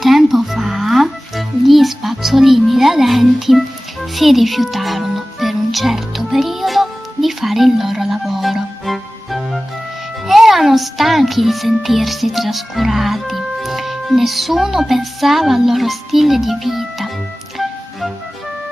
Tempo fa gli spazzolini da denti si rifiutarono per un certo periodo di fare il loro lavoro. Erano stanchi di sentirsi trascurati, nessuno pensava al loro stile di vita,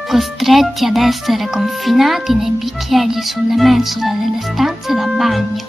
costretti ad essere confinati nei bicchieri sulle mensole delle stanze da bagno,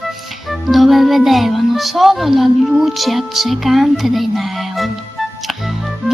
dove vedevano solo la luce accecante dei neon,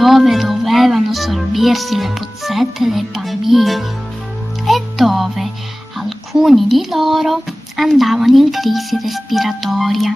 dove dovevano sorbirsi le puzzette dei bambini e dove alcuni di loro andavano in crisi respiratoria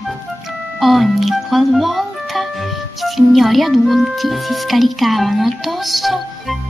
ogni qualvolta i signori adulti si scaricavano addosso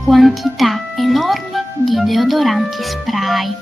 quantità enormi di deodoranti spray.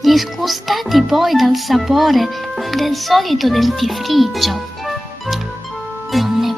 Disgustati poi dal sapore del solito dentifricio,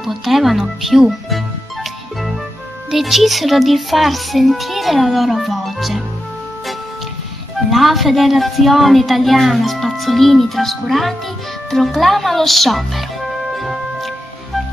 potevano più. Decisero di far sentire la loro voce. La Federazione Italiana Spazzolini Trascurati proclama lo sciopero.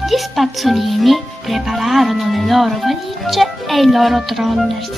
Gli spazzolini prepararono le loro valigie e i loro trollers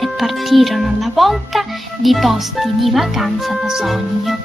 e partirono alla volta di posti di vacanza da sogno.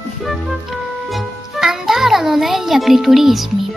Andarono negli agriturismi,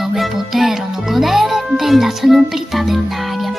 dove poterono godere della salubrità dell'aria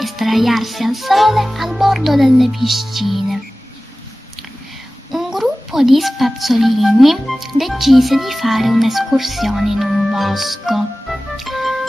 e sdraiarsi al sole al bordo delle piscine. Un gruppo di spazzolini decise di fare un'escursione in un bosco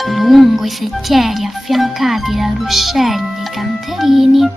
lungo i sentieri affiancati da ruscelli canterini,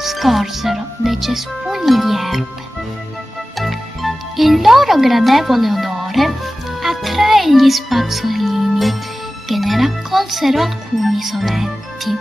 scorsero dei cespugli di erbe. Il loro gradevole odore attrae gli spazzolini, raccolsero alcuni sonetti.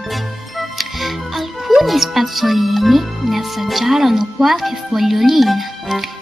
Alcuni spazzolini ne assaggiarono qualche fogliolina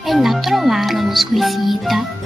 e la trovarono squisita.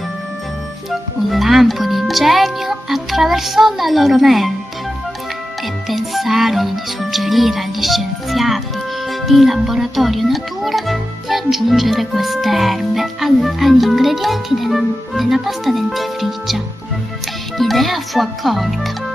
Un lampo di genio attraversò la loro mente e pensarono di suggerire agli scienziati di Laboratorio Natura di aggiungere queste erbe agli ingredienti del, della pasta dentifricia. L'idea fu accolta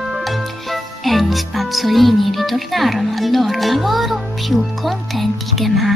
e gli spazzolini ritornarono al loro lavoro più contenti che mai.